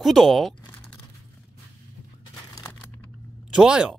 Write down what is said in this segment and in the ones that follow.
구독, 좋아요.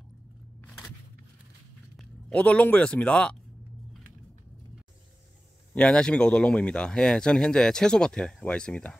오돌롱보였습니다. 예, 안녕하십니까. 오돌롱보입니다. 예, 저는 현재 채소밭에 와 있습니다.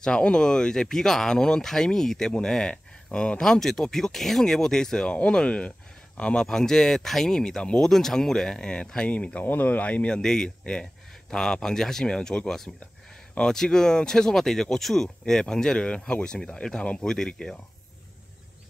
자, 오늘 이제 비가 안 오는 타이밍이기 때문에, 어, 다음 주에 또 비가 계속 예보되어 있어요. 오늘 아마 방제 타임입니다. 모든 작물의 예, 타임입니다. 오늘 아니면 내일, 예, 다 방제하시면 좋을 것 같습니다. 어, 지금 채소밭에 이제 고추 예, 방제를 하고 있습니다. 일단 한번 보여드릴게요.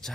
자,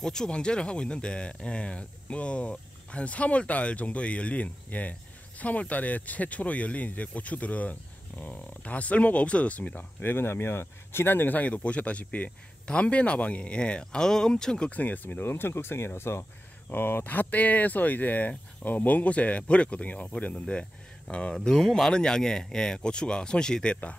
고추 방제를 하고 있는데, 예, 뭐, 한 3월달 정도에 열린, 예, 3월달에 최초로 열린 이제 고추들은, 어, 다 쓸모가 없어졌습니다. 왜 그러냐면, 지난 영상에도 보셨다시피, 담배 나방이, 예, 아, 엄청 극성했습니다. 엄청 극성이라서, 어, 다 떼서 이제, 어, 먼 곳에 버렸거든요. 버렸는데, 어, 너무 많은 양의 예, 고추가 손실이 됐다.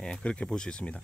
예, 그렇게 볼 수 있습니다.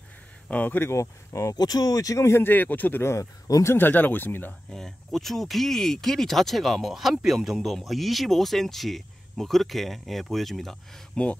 어, 그리고, 어, 고추, 지금 현재 고추들은 엄청 잘 자라고 있습니다. 예, 고추 기, 길이 자체가 뭐 한 뼘 정도, 뭐 25cm, 뭐 그렇게 예, 보여집니다. 뭐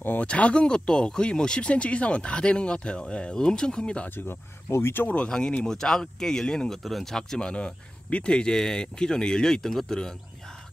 어, 작은 것도 거의 뭐 10cm 이상은 다 되는 것 같아요. 예, 엄청 큽니다. 지금 뭐 위쪽으로 당연히 뭐 작게 열리는 것들은 작지만은 밑에 이제 기존에 열려 있던 것들은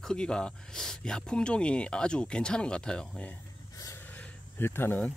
크기가 야 품종이 아주 괜찮은 것 같아요. 예. 일단은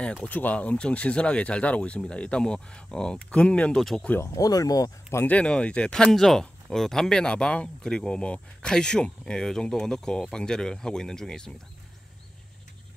예, 고추가 엄청 신선하게 잘 자라고 있습니다. 일단 뭐 어, 겉면도 좋고요. 오늘 뭐 방제는 이제 탄저, 어, 담배 나방 그리고 뭐 칼슘 예, 이 정도 넣고 방제를 하고 있는 중에 있습니다.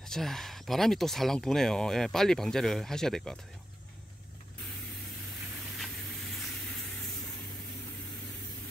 자 바람이 또 살랑 부네요. 예, 빨리 방제를 하셔야 될 것 같아요.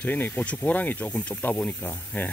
저희는 고추 고랑이 조금 좁다 보니까 예.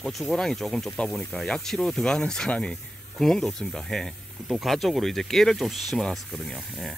고추 고랑이 조금 좁다 보니까 약치로 들어가는 사람이 구멍도 없습니다. 예. 또 가쪽으로 이제 깨를 좀 심어놨었거든요. 예.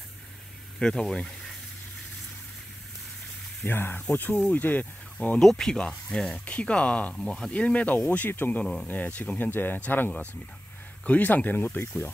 그렇다 보니 야 고추 이제 어, 높이가 예, 키가 뭐 한 1m 50 정도는 예, 지금 현재 자란 것 같습니다. 그 이상 되는 것도 있고요.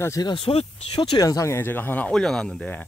자, 제가 소, 쇼츠 영상에 제가 하나 올려놨는데,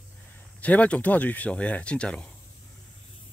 제발 좀 도와주십시오. 예, 진짜로.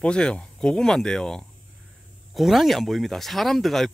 보세요. 고구마인데요. 고랑이 안 보입니다. 사람 들어갈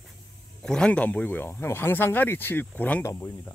고랑도 안 보이고요. 황산가리 칠 고랑도 안 보입니다.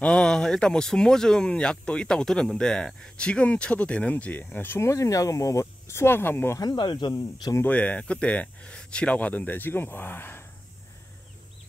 어, 일단 뭐 순모즘 약도 있다고 들었는데 지금 쳐도 되는지 예, 순모즘 약은 뭐, 뭐 수확한 뭐 한 달 전 정도에 그때 치라고 하던데 지금 와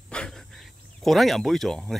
고랑이 안 보이죠 네.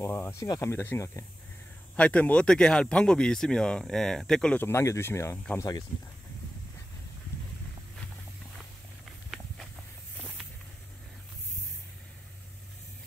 와 심각합니다 심각해. 하여튼 뭐 어떻게 할 방법이 있으면 예, 댓글로 좀 남겨주시면 감사하겠습니다.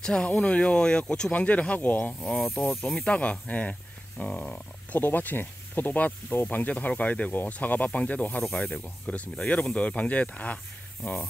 자 오늘 요, 고추 방제를 하고 어, 또좀 이따가 예, 어, 포도밭이 포도밭도 방제도 하러 가야 되고 사과밭 방제도 하러 가야 되고 그렇습니다. 여러분들 방제 다 어,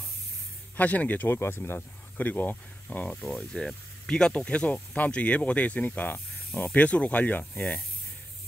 하시는 게 좋을 것 같습니다. 그리고 어, 또 이제 비가 또 계속 다음 주에 예보가 되어 있으니까 어, 배수로 관련 예,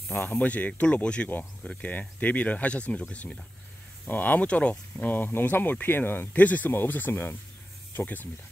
다 한 번씩 둘러보시고 그렇게 대비를 하셨으면 좋겠습니다. 어, 아무쪼록 어, 농산물 피해는 될 수 있으면 없었으면 좋겠습니다.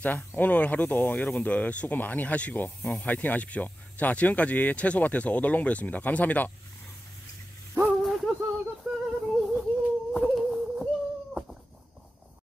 자 오늘 하루도 여러분들 수고 많이 하시고 어, 화이팅 하십시오. 자 지금까지 채소밭에서 오돌롱보였습니다. 감사합니다